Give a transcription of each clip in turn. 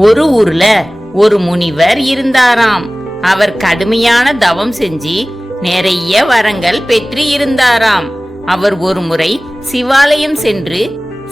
ஒரு ஊர்ல ஒரு முனிவர் இருந்தாராம். அவர் கடுமையான தவம் செஞ்சு நிறைய வரங்கள் பெற்று இருந்தாராம். அவர் ஒரு முறை சிவாலயம் சென்று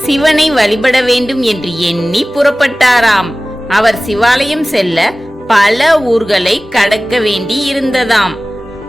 சிவனை வழிபட வேண்டும் என்று எண்ணி புறப்பட்டாராம். அவர் சிவாலயம் செல்ல பல ஊர்களை கடக்க வேண்டி இருந்ததாம்.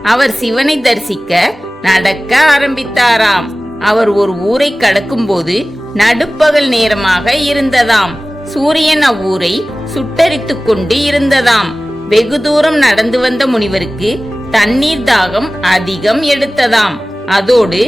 அவர் சிவனை தரிசிக்க நடக்க ஆரம்பித்தாராம். அவர் ஒரு ஊரை கடக்கும்போது நடுப்பகல் நேரமாக இருந்ததாம். சூரியன் அவ்வூரை சுட்டரித்து கொண்டு இருந்ததாம் வெகு தூரம் நடந்து வந்த முனிவருக்கு தண்ணீர் தாகம் அதிகம் எடுத்ததாம். அதோடு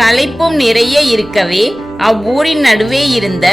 களைப்பும் நிறைய இருக்கவே அவ்வூரின் நடுவே இருந்த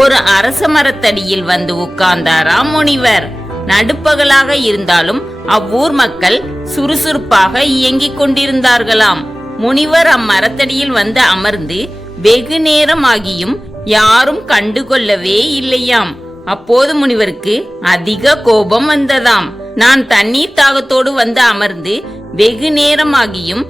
ஒரு அரச மரத்தடியில் வந்து உட்கார்ந்தாராம் முனிவர். நடுப்பகலாக இருந்தாலும் அவ்வூர் மக்கள் சுறுசுறுப்பாக இயங்கிக் கொண்டிருந்தார்களாம். முனிவர் அம்மரத்தடியில் வந்து அமர்ந்து வெகு நேரம் ஆகியும் யாரும் கண்டுகொள்ளவே இல்லையாம். அப்போது முனிவருக்கு அதிக கோபம் வந்ததாம். நான் தண்ணீர் தாகத்தோடு வந்து அமர்ந்து வெகு நேரமாகியும்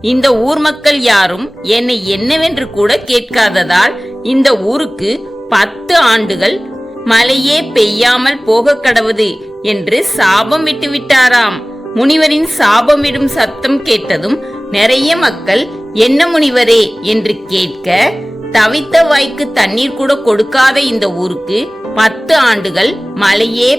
இந்த ஊர் மக்கள் யாரும் என்னை என்னவென்று கூட கேட்காததால் இந்த ஊருக்கு பத்து ஆண்டுகள் மழையே பெய்யாமல் போக கடவுது என்று சாபம் விட்டு விட்டாராம். முனிவரின் சாபமிடும் சத்தம் கேட்டதும் நிறைய மக்கள் என்ன முனிவரே? என்று கேட்க தவித்த வாய்க்கு தண்ணீர் கூட கொடுக்காத இந்த ஊருக்கு பத்து ஆண்டுகள் மழையே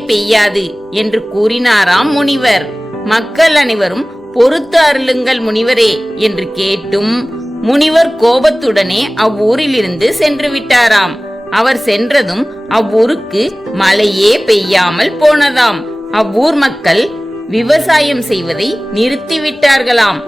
பெய்யாது என்று கூறினாராம் முனிவர். மக்கள் அனைவரும் பொறுத்து அருளுங்கள் முனிவரே என்று கேட்டும் முனிவர் கோபத்துடனே அவ்வூரிலிருந்து சென்று விட்டாராம். அவர் சென்றதும் அவ்வூருக்கு மழையே பெய்யாமல் போனதாம். அவ்வூர் மக்கள் விவசாயம் செய்வதை நிறுத்திவிட்டார்களாம்.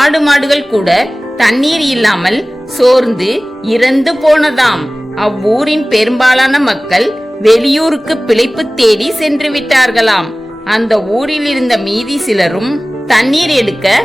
ஆடு மாடுகள் கூட தண்ணீர் இல்லாமல் சோர்ந்து இறந்து போனதாம். அவ்வூரின் பெரும்பாலான மக்கள் வெளியூருக்கு பிழைப்பு தேடி சென்று விட்டார்களாம். அந்த ஊரில் இருந்த மீதி சிலரும் தண்ணீர் எடுக்க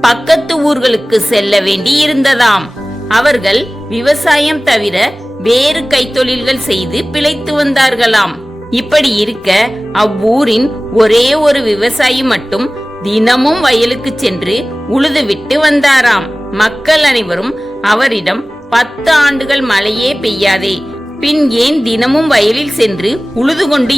பக்கத்து ஊர்களுக்கு செல்ல வேண்டி இருந்ததாம். அவர்கள் விவசாயம் தவிர வேறு கைத்தொழில்கள் செய்து பிழைத்து வந்தார்களாம். இப்படி இருக்க அவ்வூரின் ஒரே ஒரு விவசாயி மட்டும் தினமும் வயலுக்கு சென்று உழுதுவிட்டு வந்தாராம். மக்கள் அனைவரும் அவரிடம் பத்து ஆண்டுகள் மழையே பெய்யாதே பின் ஏன் தினமும் வயலில் சென்று உழுது கொண்டு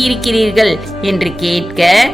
இருக்கிறீர்கள்? என்று கேட்க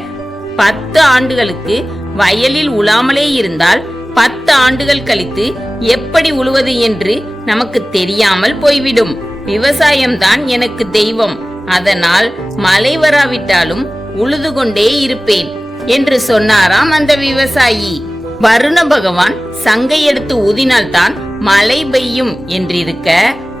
பத்து ஆண்டுகளுக்கு வயலில் உழாமலே இருந்தால் பத்து ஆண்டுகள் கழித்து எப்படி உழுவது என்று நமக்கு தெரியாமல் போய்விடும். விவசாயம்தான் எனக்கு தெய்வம். அதனால் மழை வராவிட்டாலும் உழுது கொண்டே இருப்பேன் என்று சொன்னாராம் அந்த விவசாயி. வருண பகவான் சங்கை எடுத்து ஊதினால்தான் மழை பெய்யும் என்றிருக்க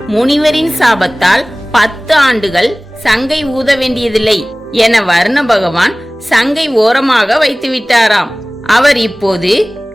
முனிவரின் சாபத்தால் பத்து ஆண்டுகள் சங்கை ஊத வேண்டியதில்லை என வருண பகவான் சங்கை ஓரமாக வைத்து விட்டாராம் அவர் இப்போது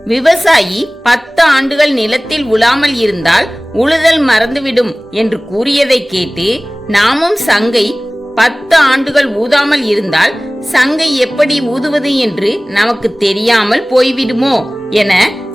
விவசாயி பத்து ஆண்டுகள் நிலத்தில் உழாமல் இருந்தால் உழுதல் மறந்துவிடும் என்று கூறியதை கேட்டு நாமும் சங்கை பத்து ஆண்டுகள் ஊதாமல் இருந்தால் சங்கை எப்படி ஊதுவது என்று நமக்கு தெரியாமல் போய்விடுமோ என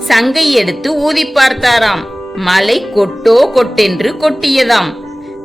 சங்கை எடுத்து ஊதி பார்த்தாராம். மலை கொட்டோ கொட்டென்று கொட்டியதாம்.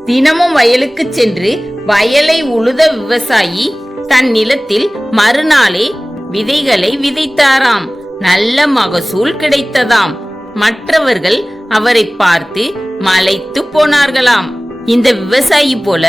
தினமும் வயலுக்கு சென்று வயலை உழுத விவசாயி தன் நிலத்தில் மறுநாளே விதைகளை விதைத்தாராம். நல்ல மகசூல் கிடைத்ததாம். மற்றவர்கள் அவரை பார்த்து மலைத்து போனார்களாம். இந்த விவசாயி போல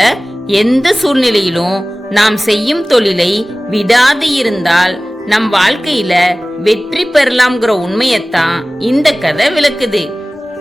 எந்த சூழ்நிலையிலும் நாம் செய்யும் தொழிலை விடாது இருந்தால் நம் வாழ்க்கையில வெற்றி பெறலாம்ங்கிற உண்மையத்தான் இந்த கதை விளக்குது.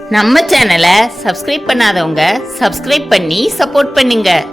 நம்ம சேனலை சப்ஸ்கிரைப் பண்ணாதவங்க சப்ஸ்கிரைப் பண்ணி சப்போர்ட் பண்ணுங்க.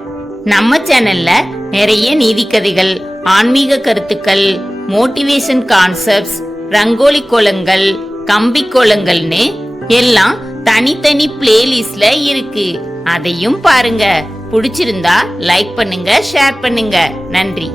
நம்ம சேனல்ல நிறைய நீதி கதைகள் ஆன்மீக கருத்துக்கள் மோட்டிவேஷன் கான்செப்ட்ஸ் ரங்கோலி கோலங்கள் கம்பி கோலங்கள்னு எல்லாம் தனித்தனி பிளேலிஸ்ட்ல இருக்கு. அதையும் பாருங்க. பிடிச்சிருந்தா லைக் பண்ணுங்க ஷேர் பண்ணுங்க. நன்றி.